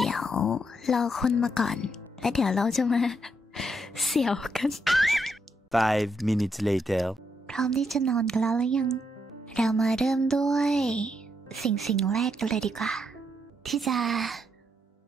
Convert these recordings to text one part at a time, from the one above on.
เดี๋ยวรอคนมาก่อน แล้วเดี๋ยวเราจะมาเสี่ยวกัน Five minutes later. พร้อมที่จะนอนกันแล้วหรือยัง เรามาเริ่มด้วย สิ่งสิ่งแรกกันเลยดีกว่า ที่จะ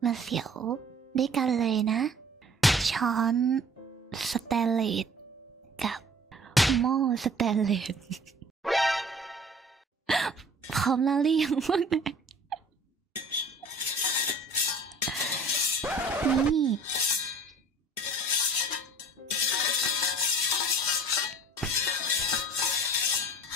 มาเสียวด้วยกันเลยนะ ช้อนสแตนเลสกับหม้อสแตนเลสพร้อมแล้วหรือยังพวกนาย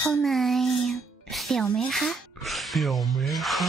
พวกนายเสียวไหมคะ เสี่ยวไหมคะ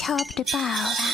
ชอบหรือเปล่าล่ะ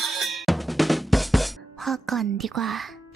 พอก่อนดีกว่า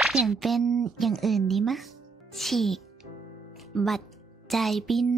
เปลี่ยนเป็นอย่างอื่นดีมะ ฉีก บัตรจ่ายบิน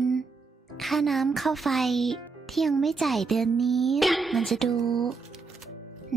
ค่าน้ำค่าไฟที่ยังไม่จ่ายเดือนนี้ มันจะดู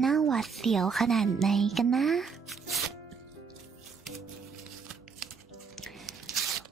น่าหวาดเสียวขนาดไหนกันนะ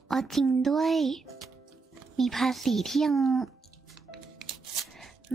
อ๋อจริงด้วย มีภาษีที่ยัง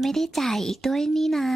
ไม่ได้จ่ายอีกด้วยนี่นา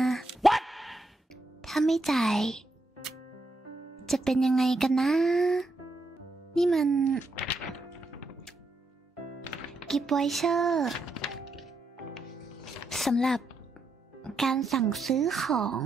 ถ้าไม่จ่าย จะเป็นยังไงกันนะ นี่มัน กิฟต์ไวเชอร์สำหรับ การสั่งซื้อของ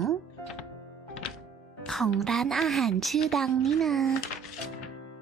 ของร้านอาหารชื่อดังนี่นา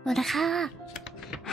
มูลค่า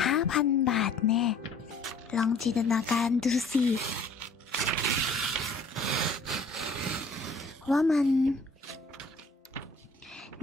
ห้าพันบาทแน่ ลองจินตนาการดูสิ ว่ามัน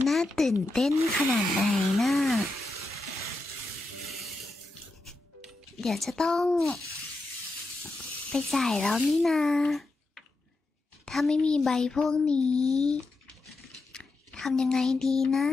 น่าตื่นเต้นขนาดไหนน่าเดี๋ยวจะต้อง ไปจ่ายแล้วนี่นาถ้าไม่มีใบพวกนี้ทำยังไงดีนะ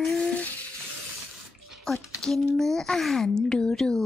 อดกินมื้ออาหารหรู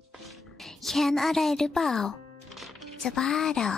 ๆแค้นอะไรหรือเปล่า จะบ้าเหรอ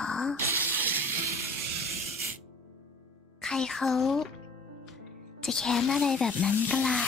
ใครเขา จะแค้นอะไรแบบนั้นก็ล่ะ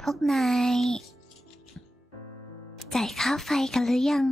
พวกนาย จ่ายค่าไฟกันหรือยัง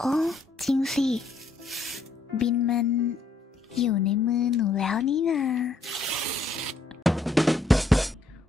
โอ้จริงสิ บินมันอยู่ในมือหนูแล้วนี่นา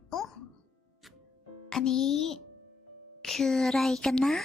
โอ้อันนี้คืออะไรกันนะ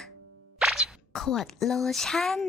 ขวดโลชั่น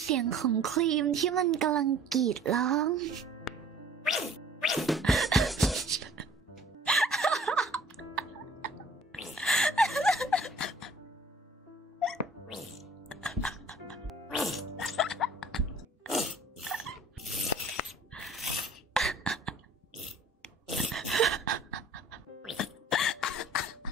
เสียงของครีมที่มันกำลังกรีดร้อง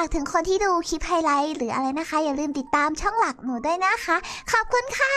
ากถึงคนที่ดูคลิปไฮไลท์หรืออะไรนะคะ อย่าลืมติดตามช่องหลักหนูด้วยนะคะ ขอบคุณค่ะ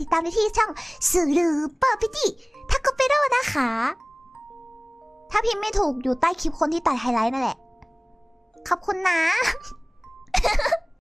ติดตามได้ที่ช่องชื่อหรือเปิดพิธี Takopero นะคะ ถ้าพิมพ์ไม่ถูกอยู่ใต้คลิปคนที่ตัดไฮไลท์นั่นแหละ ขอบคุณนะ